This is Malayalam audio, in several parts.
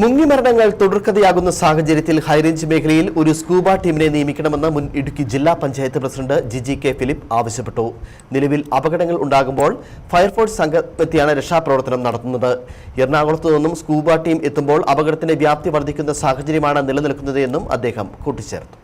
മുങ്ങിമരണങ്ങൾ തുടർക്കഥയാകുന്ന സാഹചര്യത്തിൽ ഹൈറേഞ്ച് മേഖലയിൽ ഒരു സ്കൂബ ടീമിനെ നിയമിക്കണമെന്ന് മുൻ ഇടുക്കി ജില്ലാ പഞ്ചായത്ത് പ്രസിഡന്റ് ജിജി കെ ഫിലിപ്പ് ആവശ്യപ്പെട്ടു. നിലവിൽ അപകടങ്ങൾ ഉണ്ടാകുമ്പോൾ ഫയർഫോഴ്സ് സംഘമെത്തിയാണ് രക്ഷാപ്രവർത്തനം നടത്തുന്നത്. എറണാകുളത്തു നിന്നും സ്കൂബ ടീം എത്തുമ്പോൾ അപകടത്തിന്റെ വ്യാപ്തി വർദ്ധിക്കുന്ന സാഹചര്യമാണ് നിലനിൽക്കുന്നതെന്നും അദ്ദേഹം കൂട്ടിച്ചേർത്തു.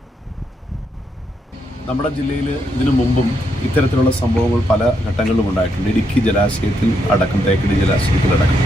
നമ്മുടെ ജില്ലയിൽ ഇതിനു മുമ്പും ഇത്തരത്തിലുള്ള സംഭവങ്ങൾ പല ഘട്ടങ്ങളിലും ഉണ്ടായിട്ടുണ്ട്. ഇടുക്കി ജലാശയത്തിൽ അടക്കം തേക്കടി ജലാശയത്തിൽ അടക്കം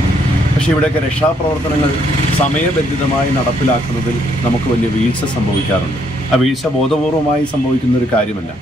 പക്ഷേ ഇവിടെയൊക്കെ രക്ഷാപ്രവർത്തനങ്ങൾ സമയബന്ധിതമായി നടപ്പിലാക്കുന്നതിൽ നമുക്ക് വലിയ വീഴ്ച സംഭവിക്കാറുണ്ട്. ആ വീഴ്ച ബോധപൂർവമായി സംഭവിക്കുന്ന ഒരു കാര്യമല്ല.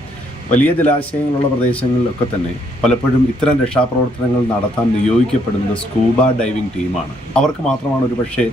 വലിയ ജലാശയങ്ങളുള്ള പ്രദേശങ്ങളിലൊക്കെ തന്നെ പലപ്പോഴും ഇത്തരം രക്ഷാപ്രവർത്തനങ്ങൾ നടത്താൻ നിയോഗിക്കപ്പെടുന്നത് സ്കൂബ ഡൈവിംഗ് ടീമാണ്. അവർക്ക് മാത്രമാണ് ഒരു പക്ഷേ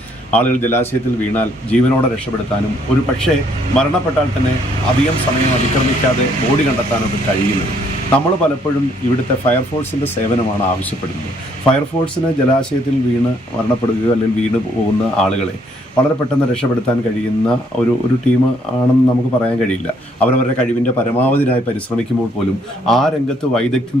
ആളുകൾ ജലാശയത്തിൽ വീണാൽ ജീവനോടെ രക്ഷപ്പെടുത്താനും ഒരു പക്ഷേ മരണപ്പെട്ടാൽ തന്നെ അധികം സമയം അതിക്രമിക്കാതെ ബോഡി കണ്ടെത്താനൊക്കെ കഴിയുന്നത്. നമ്മൾ പലപ്പോഴും ഇവിടുത്തെ ഫയർഫോഴ്സിന്റെ സേവനമാണ് ആവശ്യപ്പെടുന്നത്. ഫയർഫോഴ്സിന് ജലാശയത്തിൽ വീണ് മരണപ്പെടുകയോ അല്ലെങ്കിൽ വീണ് പോകുന്ന ആളുകളെ വളരെ പെട്ടെന്ന് രക്ഷപ്പെടുത്താൻ കഴിയുന്ന ഒരു ഒരു ടീം ആണെന്ന് നമുക്ക് പറയാൻ കഴിയില്ല. അവരവരുടെ കഴിവിന്റെ പരമാവധിയായി പരിശ്രമിക്കുമ്പോൾ പോലും ആ രംഗത്ത് വൈദഗ്ധ്യം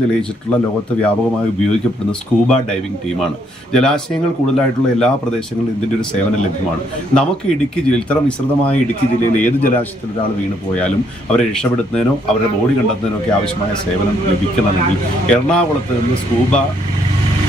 തെളിയിച്ചിട്ടുള്ള ലോകത്ത് വ്യാപകമായി ഉപയോഗിക്കപ്പെടുന്ന സ്കൂബ ഡൈവിംഗ് ടീമാണ്. ജലാശയങ്ങൾ കൂടുതലായിട്ടുള്ള എല്ലാ പ്രദേശങ്ങളിലും ഇതിന്റെ ഒരു സേവനം ലഭ്യമാണ്. നമുക്ക് ഇടുക്കി ജില്ലയിൽ ഇത്ര മിശ്രിതമായ ഇടുക്കി ജില്ലയിൽ ഏത് ജലാശയത്തിൽ ഒരാൾ വീണ് പോയാലും അവരെ രക്ഷപ്പെടുത്തുന്നതിനോ അവരുടെ ബോഡി കണ്ടെത്തുന്നതിനോ ഒക്കെ ആവശ്യമായ സേവനം ലഭിക്കണമെങ്കിൽ എറണാകുളത്ത് നിന്ന് സ്കൂബ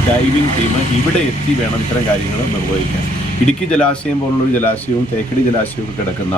ഡൈവിംഗ് ടീം ഇവിടെ എത്തി വേണം ഇത്തരം കാര്യങ്ങൾ നിർവഹിക്കാൻ. ഇടുക്കി ജലാശയം പോലുള്ള ഒരു ജലാശയവും തേക്കടി ജലാശയവും കിടക്കുന്ന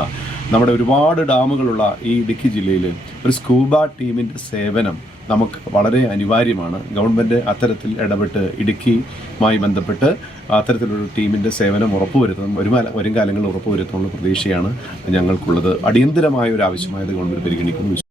നമ്മുടെ ഒരുപാട് ഡാമുകളുള്ള ഈ ഇടുക്കി ജില്ലയിൽ ഒരു സ്കൂബ ടീമിന്റെ സേവനം നമുക്ക് വളരെ അനിവാര്യമാണ്. ഗവൺമെന്റ് അത്തരത്തിൽ ഇടപെട്ട് ഇടുക്കിയുമായി ബന്ധപ്പെട്ട് അത്തരത്തിലൊരു ടീമിന്റെ സേവനം ഉറപ്പുവരുത്തണം. ഒരു വരും കാലങ്ങളിൽ ഉറപ്പുവരുത്തുന്നുള്ള പ്രതീക്ഷയാണ് ഞങ്ങൾക്കുള്ളത്. അടിയന്തരമായ ഒരു ആവശ്യമായത് ഗവൺമെന്റ് പരിഗണിക്കുന്നു.